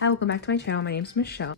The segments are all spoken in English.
Hi, welcome back to my channel. My name is Michelle.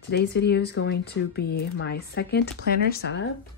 Today's video is going to be my second planner setup.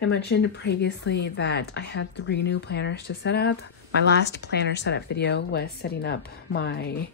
I mentioned previously that I had three new planners to set up. My last planner setup video was setting up my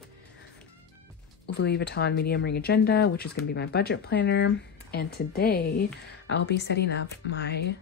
Louis Vuitton medium ring agenda, which is going to be my budget planner. And today I'll be setting up my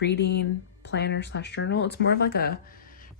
reading planner slash journal. It's more of like a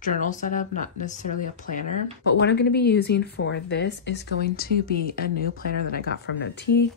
journal setup, not necessarily a planner. But what I'm going to be using for this is going to be a new planner that I got from Notiq.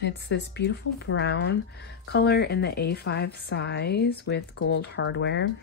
It's this beautiful brown color in the A5 size with gold hardware.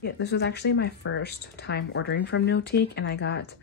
Yeah, this was actually my first time ordering from Notiq and I got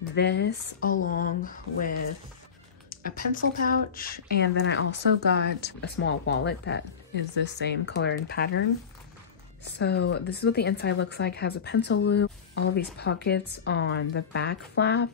this along with a pencil pouch and then I also got a small wallet that is the same color and pattern. So this is what the inside looks like, has a pencil loop, all these pockets on the back flap,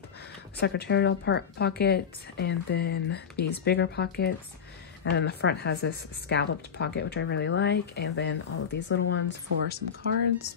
secretarial part pocket, and then these bigger pockets. And then the front has this scalloped pocket, which I really like. And then all of these little ones for some cards.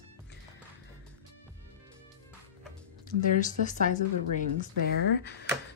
There's the size of the rings there.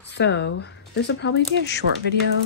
So this will probably be a short video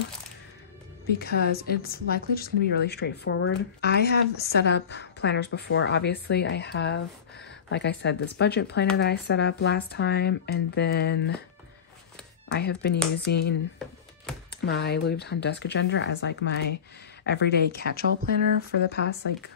because it's likely just gonna be really straightforward. I have set up planners before. Obviously I have, like I said, this budget planner that I set up last time. And then I have been using my Louis Vuitton desk agenda as like my everyday catch-all planner for the past like,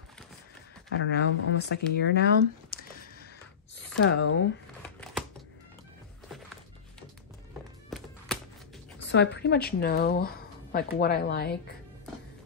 I don't know, almost like a year now. So So I pretty much know like what I like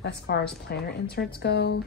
as far as planner inserts go.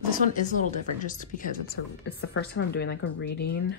This one is a little different just because it's a it's the first time I'm doing like a reading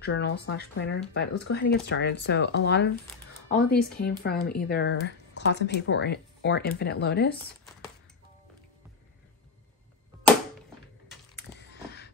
journal slash planner, but let's go ahead and get started. So a lot of all of these came from either cloth and paper or, or infinite lotus.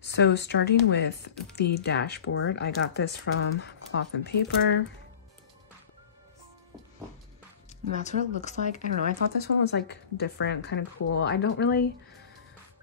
So starting with the dashboard, I got this from cloth and paper. And that's what it looks like. I don't know. I thought this one was like different, kind of cool. I don't really,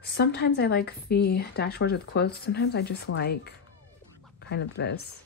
sometimes I like the dashboards with quotes. Sometimes I just like kind of this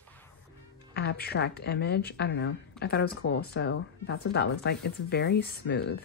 abstract image. I don't know. I thought it was cool. So that's what that looks like. It's very smooth.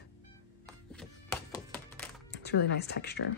It's really nice texture.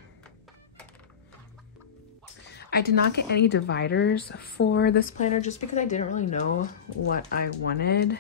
I did not get any dividers for this planner just because I didn't really know what I wanted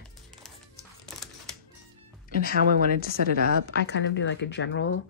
and how I wanted to set it up. I kind of do like a general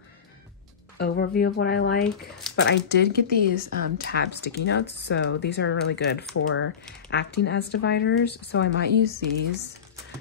overview of what I like, but I did get these um, tab sticky notes. So these are really good for acting as dividers. So I might use these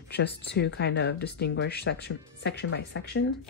just to kind of distinguish section, section by section.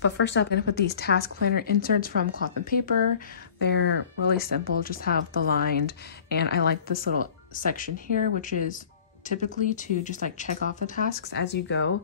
But first up, I'm gonna put these task planner inserts from cloth and paper. They're really simple, just have the lined, and I like this little section here, which is typically to just like check off the tasks as you go.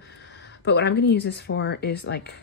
But what I'm going to use this for is like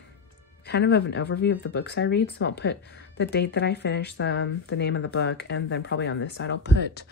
kind of, of an overview of the books I read. So I'll put the date that I finished them, um, the name of the book, and then probably on this side I'll put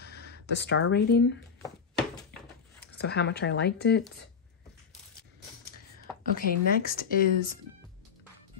the star rating. So how much I liked it. Okay, next is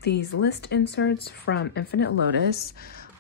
these list inserts from Infinite Lotus.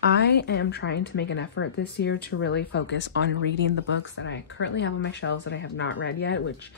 I am trying to make an effort this year to really focus on reading the books that I currently have on my shelves that I have not read yet, which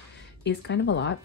is kind of a lot.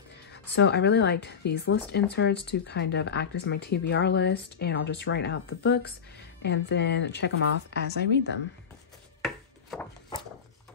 So I really liked these list inserts to kind of act as my TBR list and I'll just write out the books and then check them off as I read them.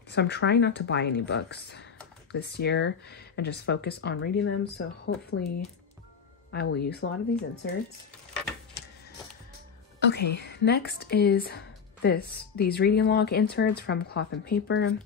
So I'm trying not to buy any books this year and just focus on reading them. So hopefully I will use a lot of these inserts. Okay, next is this, these reading log inserts from cloth and paper.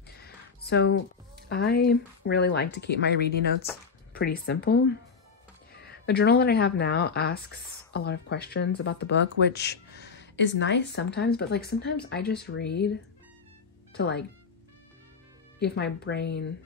So I really like to keep my reading notes pretty simple. The journal that I have now asks a lot of questions about the book, which is nice sometimes, but like sometimes I just read to like give my brain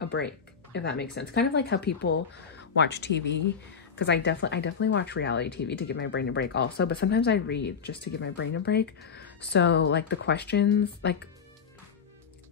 a break, if that makes sense. Kind of like how people watch TV because I definitely I definitely watch reality TV to give my brain a break also, but sometimes I read just to give my brain a break. So like the questions, like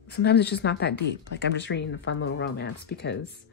sometimes it's just not that deep. Like I'm just reading a fun little romance because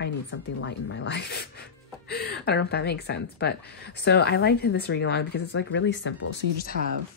I need something light in my life. I don't know if that makes sense, but so I liked this reading log because it's like really simple. So you just have,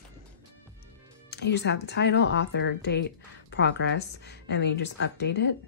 you just have the title, author, date, progress, and then you just update it.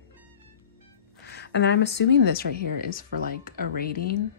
And then I'm assuming this right here is for like a rating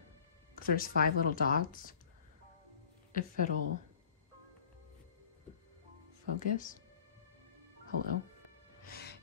because there's five little dots. If it'll focus. Hello.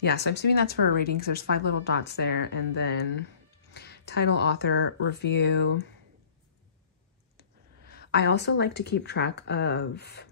Yeah, so I'm assuming that's for a rating because there's five little dots there and then title, author, review. I also like to keep track of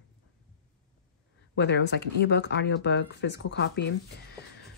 whether it was like an ebook, audiobook, physical copy.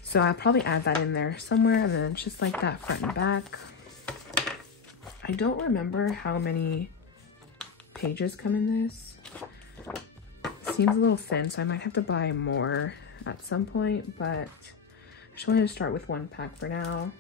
So I'll probably add that in there somewhere and then just like that front and back. I don't remember how many pages come in this. Seems a little thin, so I might have to buy more at some point, but I just wanted to start with one pack for now.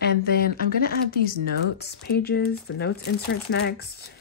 And then I'm gonna add these notes pages, the notes inserts next.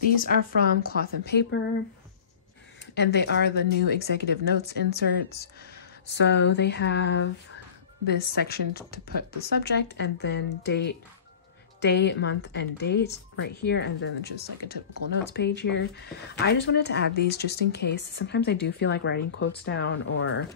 These are from Cloth and Paper, and they are the new executive notes inserts. So they have this section to put the subject and then date, day, month, and date right here, and then just like a typical notes page here. I just wanted to add these just in case. Sometimes I do feel like writing quotes down or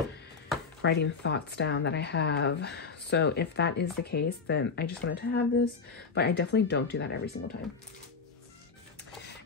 writing thoughts down that I have. So if that is the case, then I just wanted to have this, but I definitely don't do that every single time.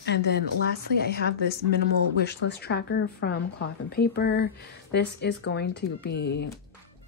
And then lastly, I have this minimal wish list tracker from Cloth and Paper. This is going to be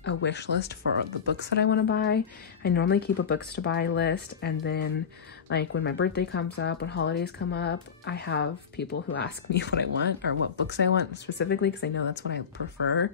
a wish list for the books that I want to buy. I normally keep a books to buy list and then like when my birthday comes up, when holidays come up, I have people who ask me what I want or what books I want specifically because I know that's what I prefer.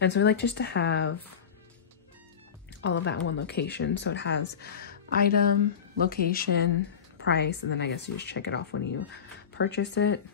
And so I like just to have all of that in one location. So it has item, location, price, and then I guess you just check it off when you purchase it.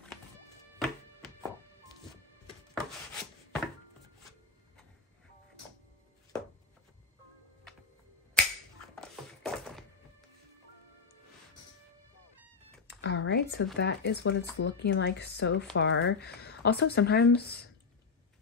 All right, so that is what it's looking like so far. Also, sometimes,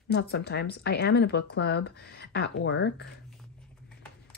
not sometimes, I am in a book club at work.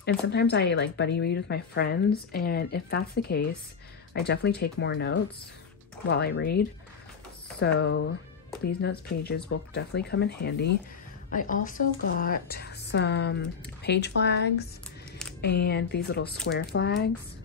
And sometimes I like buddy read with my friends. And if that's the case, I definitely take more notes while I read. So these notes pages will definitely come in handy. I also got some page flags and these little square flags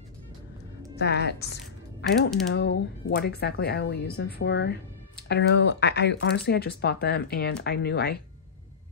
that I don't know what exactly I will use them for. I don't know. I, I, honestly, I just bought them and I knew I,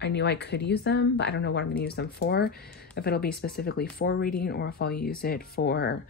I knew I could use them, but I don't know what I'm gonna use them for. If it'll be specifically for reading or if I'll use it for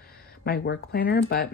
my work planner, but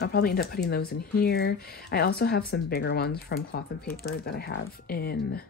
I'll probably end up putting those in here. I also have some bigger ones from cloth and paper that I have in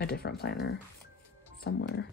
a different planner somewhere.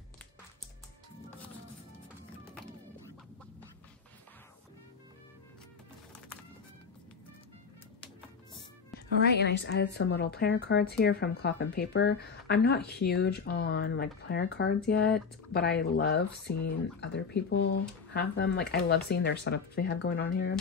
All right, and I just added some little planner cards here from Cloth and Paper. I'm not huge on like planner cards yet, but I love seeing other people have them. Like I love seeing their setup they have going on here.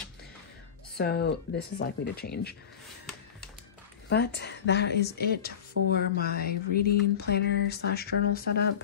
So this is likely to change. But that is it for my reading planner slash journal setup.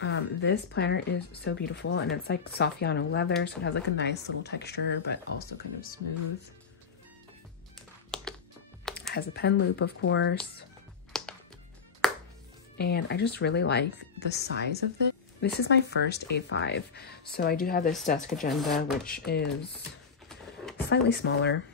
Um, this planner is so beautiful and it's like Saffiano leather, so it has like a nice little texture, but also kind of smooth has a pen loop, of course. And I just really like the size of this. This is my first A5. So I do have this desk agenda, which is slightly smaller.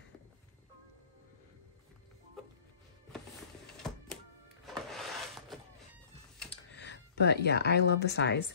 But yeah, I love the size.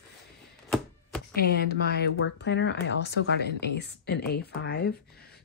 And my work planner, I also got an A an A5.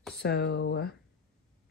So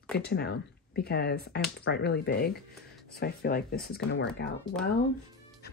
good to know because I write really big. So I feel like this is gonna work out well.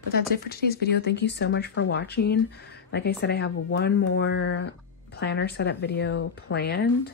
But that's it for today's video. Thank you so much for watching. Like I said, I have one more planner setup video planned,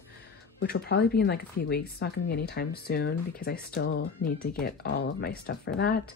which will probably be in like a few weeks. It's not gonna be anytime soon because I still need to get all of my stuff for that.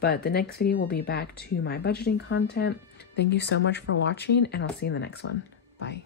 But the next video will be back to my budgeting content. Thank you so much for watching and I'll see you in the next one. Bye.